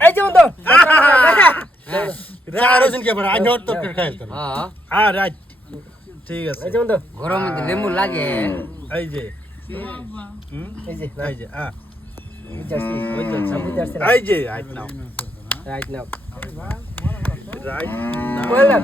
এই যে বন্ধু রাজন কে বড় আজ খাইল হ্যাঁ ঠিক আছে এই যে বন্ধু গরম মধ্যে লাগে এই যে এই যে এই যে আ বুঝাচ্ছি ওই তো আমি বুঝাচ্ছি এই যে right now right now right বললাম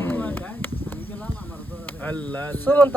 আল্লাহ সুমন্ত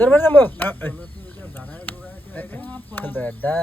দরবার যাব? আ বেডা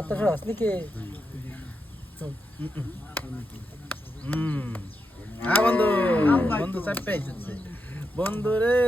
অত সহজ নাকি? আ বন্ধু। বন্ধু চারটে আইছে বন্ধু রে।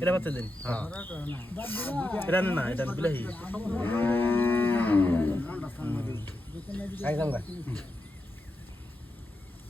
এটা বাচ্চা দিন। হ্যাঁ। এটা না এটা বিলাহি। আগে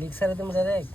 লিখ। সারে তুমি ডাইরেক্ট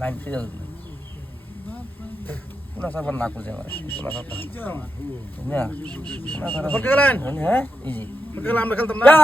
লাইন ফিরে penasaran aku sih mas ya. Perkenalan. Ya ini. Perkenalan bakal teman. Ya.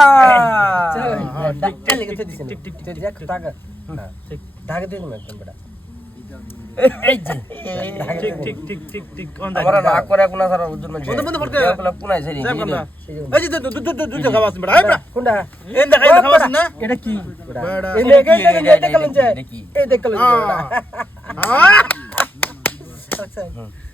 Dakkan lagi tuh di sini jadi ya ketaga ketaga tuh mas tempatnya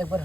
একবার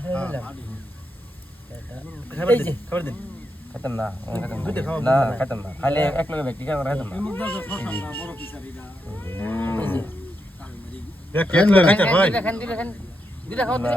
খাতাম না না খাতাম না। খালি এক লগে ব্যক্তি খাবার খাতাম না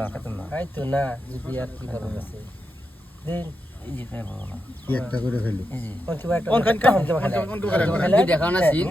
খাতাম না খাই তো না যদি আর কি না একটা করে ফেলি। কোন কি একটা কোন খান খান কোন কোন খান না সিন